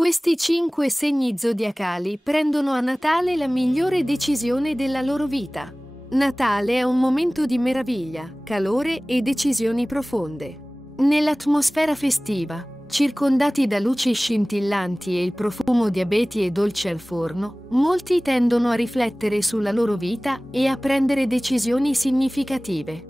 Questi cinque segni zodiacali prendono a Natale la migliore decisione della loro vita. Natale è un momento di meraviglia, calore e decisioni profonde. Nell'atmosfera festiva, circondati da luci scintillanti e il profumo di abeti e dolci al forno, molti tendono a riflettere sulla loro vita e a prendere decisioni significative.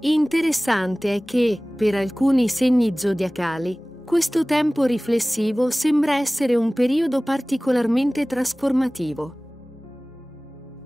Interessante è che, per alcuni segni zodiacali, questo tempo riflessivo sembra essere un periodo particolarmente trasformativo.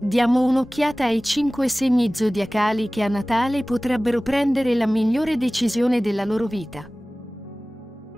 Diamo un'occhiata ai cinque segni zodiacali che a Natale potrebbero prendere la migliore decisione della loro vita.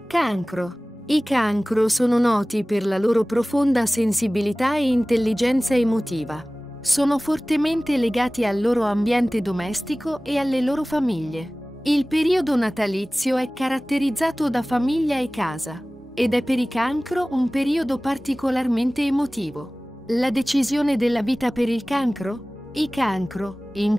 Cancro. I cancro sono noti per la loro profonda sensibilità e intelligenza emotiva. Sono fortemente legati al loro ambiente domestico e alle loro famiglie. Il periodo natalizio è caratterizzato da famiglia e casa ed è per i cancro un periodo particolarmente emotivo. La decisione della vita per il cancro? I cancro, in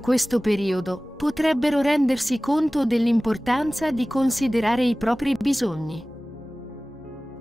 questo periodo, potrebbero rendersi conto dell'importanza di considerare i propri bisogni.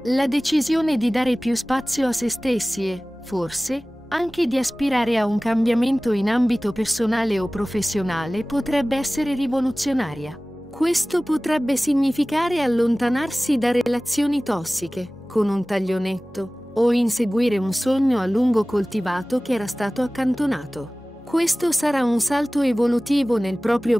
La decisione di dare più spazio a se stessi e, forse, anche di aspirare a un cambiamento in ambito personale o professionale potrebbe essere rivoluzionaria. Questo potrebbe significare allontanarsi da relazioni tossiche, con un taglionetto, o inseguire un sogno a lungo coltivato che era stato accantonato. Questo sarà un salto evolutivo nel proprio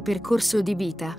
percorso di vita.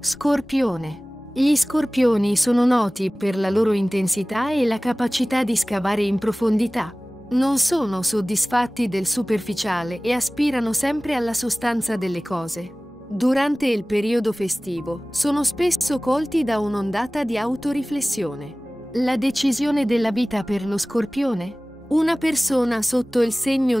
Scorpione. Gli scorpioni sono noti per la loro intensità e la capacità di scavare in profondità. Non sono soddisfatti del superficiale e aspirano sempre alla sostanza delle cose. Durante il periodo festivo sono spesso colti da un'ondata di autoriflessione. La decisione della vita per lo scorpione? Una persona sotto il segno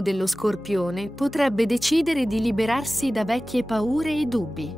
dello scorpione potrebbe decidere di liberarsi da vecchie paure e dubbi.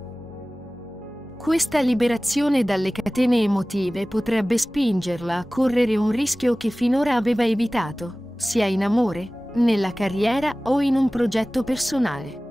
Questa liberazione dalle catene emotive potrebbe spingerla a correre un rischio che finora aveva evitato, sia in amore, nella carriera o in un progetto personale.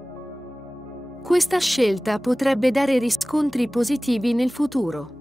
Questa scelta potrebbe dare riscontri positivi nel futuro.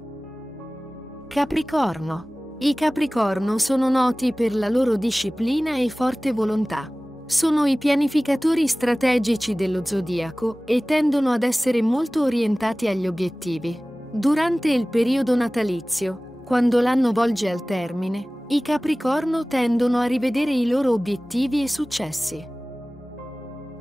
Capricorno i Capricorno sono noti per la loro disciplina e forte volontà. Sono i pianificatori strategici dello zodiaco e tendono ad essere molto orientati agli obiettivi. Durante il periodo natalizio, quando l'anno volge al termine, i Capricorno tendono a rivedere i loro obiettivi e successi.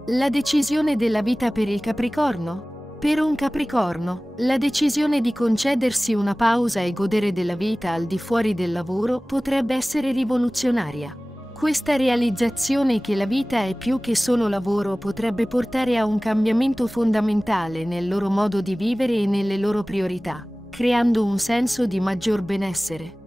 La decisione della vita per il Capricorno per un Capricorno, la decisione di concedersi una pausa e godere della vita al di fuori del lavoro potrebbe essere rivoluzionaria. Questa realizzazione che la vita è più che solo lavoro potrebbe portare a un cambiamento fondamentale nel loro modo di vivere e nelle loro priorità, creando un senso di maggior benessere.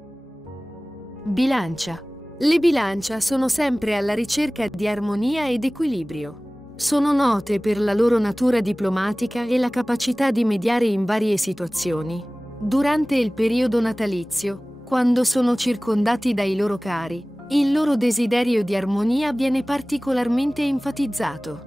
Bilancia. Le bilancia sono sempre alla ricerca di armonia ed equilibrio. Sono note per la loro natura diplomatica e la capacità di mediare in varie situazioni. Durante il periodo natalizio, quando sono circondati dai loro cari, il loro desiderio di armonia viene particolarmente enfatizzato.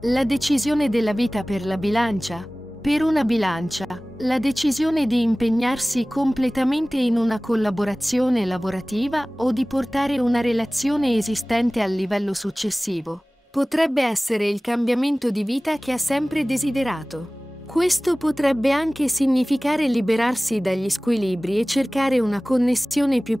La decisione della vita per la bilancia? Per una bilancia, la decisione di impegnarsi completamente in una collaborazione lavorativa o di portare una relazione esistente al livello successivo potrebbe essere il cambiamento di vita che ha sempre desiderato. Questo potrebbe anche significare liberarsi dagli squilibri e cercare una connessione più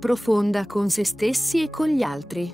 profonda con se stessi e con gli altri.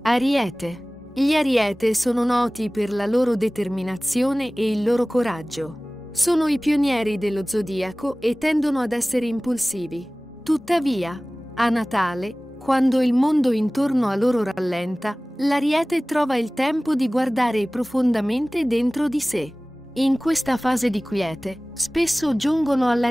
Ariete. Gli Ariete sono noti per la loro determinazione e il loro coraggio. Sono i pionieri dello zodiaco e tendono ad essere impulsivi. Tuttavia, a Natale, quando il mondo intorno a loro rallenta, l'ariete trova il tempo di guardare profondamente dentro di sé. In questa fase di quiete, spesso giungono alla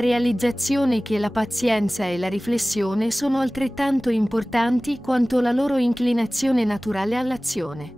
realizzazione che la pazienza e la riflessione sono altrettanto importanti quanto la loro inclinazione naturale all'azione.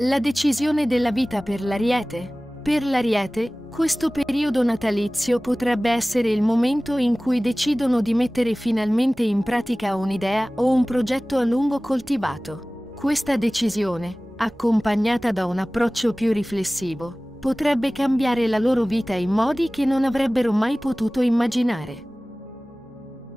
La decisione della vita per l'ariete? Per l'ariete, questo periodo natalizio potrebbe essere il momento in cui decidono di mettere finalmente in pratica un'idea o un progetto a lungo coltivato. Questa decisione, accompagnata da un approccio più riflessivo, potrebbe cambiare la loro vita in modi che non avrebbero mai potuto immaginare.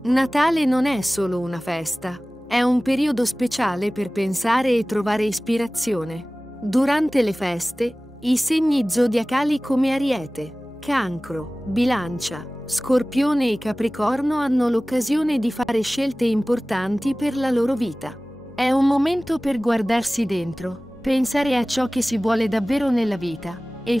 Natale non è solo una festa, è un periodo speciale per pensare e trovare ispirazione. Durante le feste, i segni zodiacali come Ariete, Cancro, Bilancia, Scorpione e Capricorno hanno l'occasione di fare scelte importanti per la loro vita. È un momento per guardarsi dentro, pensare a ciò che si vuole davvero nella vita e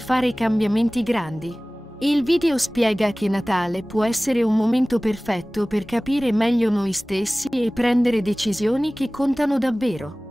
fare cambiamenti grandi. Il video spiega che Natale può essere un momento perfetto per capire meglio noi stessi e prendere decisioni che contano davvero.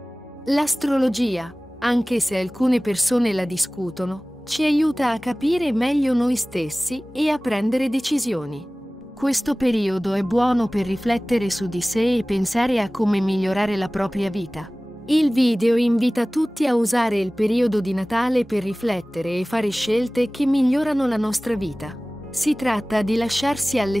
L'astrologia, anche se alcune persone la discutono, ci aiuta a capire meglio noi stessi e a prendere decisioni. Questo periodo è buono per riflettere su di sé e pensare a come migliorare la propria vita. Il video invita tutti a usare il periodo di Natale per riflettere e fare scelte che migliorano la nostra vita. Si tratta di lasciarsi alle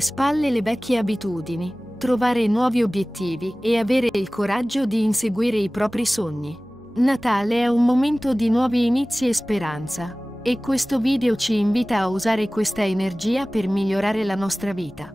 spalle le vecchie abitudini, trovare nuovi obiettivi e avere il coraggio di inseguire i propri sogni. Natale è un momento di nuovi inizi e speranza, e questo video ci invita a usare questa energia per migliorare la nostra vita.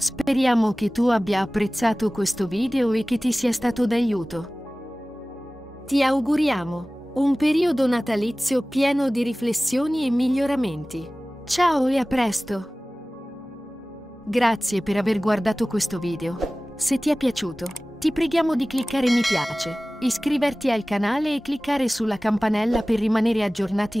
Speriamo che tu abbia apprezzato questo video e che ti sia stato d'aiuto. Ti auguriamo un periodo natalizio pieno di riflessioni e miglioramenti. Ciao e a presto! Grazie per aver guardato questo video. Se ti è piaciuto, ti preghiamo di cliccare mi piace, iscriverti al canale e cliccare sulla campanella per rimanere aggiornati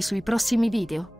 sui prossimi video.